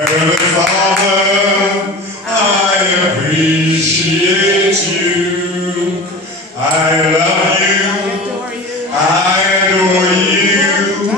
Heavenly Father, I appreciate you. I love you. I adore you.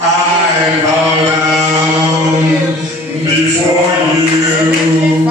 I bow down before you.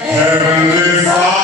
Heavenly Father,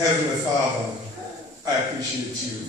Heavenly Father, I appreciate you.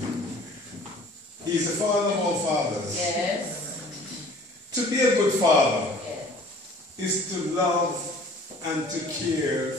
He's the Father of all fathers. Yes. To be a good father Yes. is to love and to care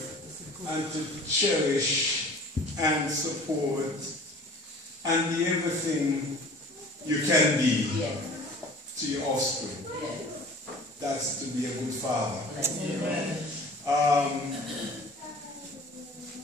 and to cherish and support and be everything you can be Yes. to your offspring. Yes. That's to be a good father. Amen. Um,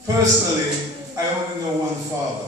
personally, I only know one father.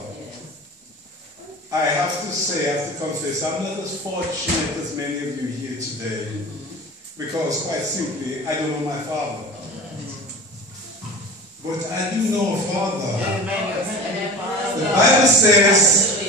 I have to say, I have to confess, I'm not as fortunate as many of you here today because, quite simply, I don't know my father. But I do know a father. The Bible says,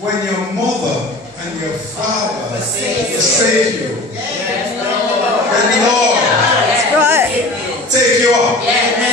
when your mother and your father forsake you, then Lord That's right. take you up. Yes.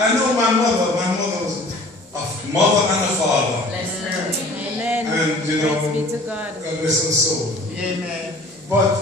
I know my mother. My mother was a mother and a father. Bless her. Amen. And, you know, Praise be to God. God bless her soul. Amen. But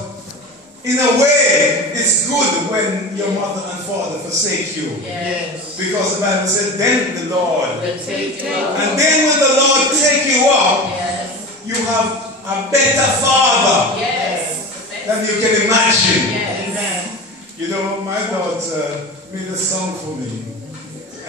in a way, it's good when your mother and father forsake you. Yes. Because the Bible said, then the Lord. Will take you up. And then when the Lord take you up, Yes. you have a better father Yes. than you can imagine. Yes. Amen. You know, my daughter made a song for me,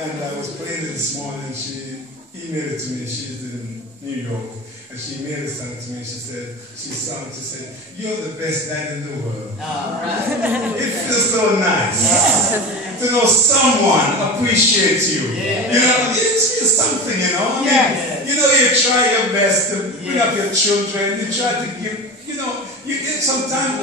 and I was playing it this morning. She emailed it to me. She's in New York, and she emailed a song to me. She said, she sang, she said, "You're the best dad in the world." All right. It feels so nice to know someone appreciates you. You know, it's, it's something, you know. I mean, Yes. you know, you try your best to bring up your children. You try to give, you know, you get sometimes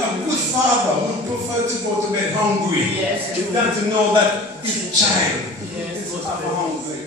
a good father would prefer to go to bed hungry Yes. than to know that his child is hungry.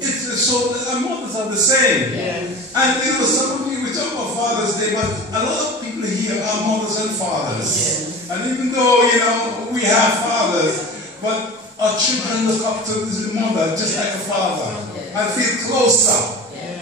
It's so the mothers are the same. Yes. And you know, some of you, we talk about Father's Day, but a lot of people here are mothers and fathers. And even though, you know, we have fathers, but our children look up to the mother just like a father and feel closer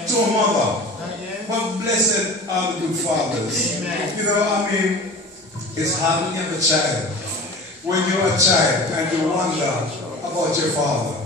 to a mother. But blessed are the good fathers. You know, I mean, it's hard when you have a child. When you're a child and you wonder about your father.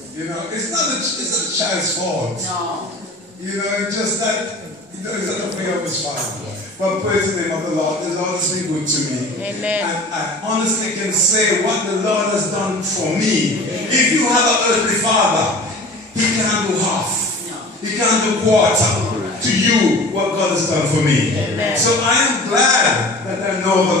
You know, it's not a, it's not a child's fault. No. You know, it's just that, you know, it's not a prayer of his father. But praise the name of the Lord. The Lord has been good to me. Amen. And I honestly can say what the Lord has done for me. If you have an earthly father, he can't do half. He can't do quarter to you what God has done for me. Amen. So I am glad that I know the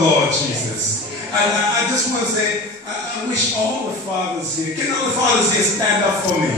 Lord Jesus. And I, I just want to say, I, I wish all the fathers here, can all the fathers here stand up for me?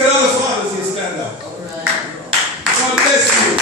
Can all the fathers here stand up? God bless you.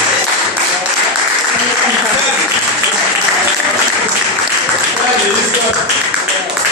Daddy, he's got,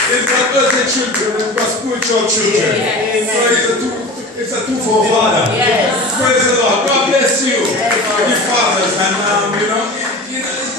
he's got earthly children, he's got spiritual children. So it's a two, it's a two for father. Yes. Praise the Lord. God bless you, you fathers. And um, you know, you know,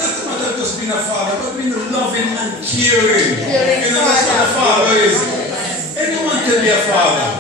being a father, but being loving and caring. You know, that's what a father is. Anyone can be a father.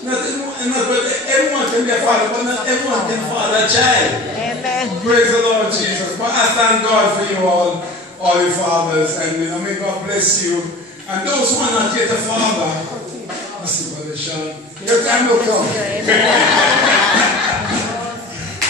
Not everyone, not, everyone can be a father, but not everyone can father a child. Amen. Praise the Lord Jesus. But I thank God for you all, all your fathers, and you know, may God bless you. And those who are not yet a father, listen, Brother Sean, your time will come.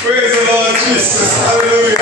Praise the Lord Jesus. Hallelujah.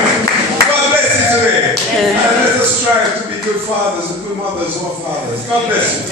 Us strive to be good fathers and good mothers or fathers. God bless you.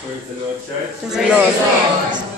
Praise the Lord, church. Praise the Lord.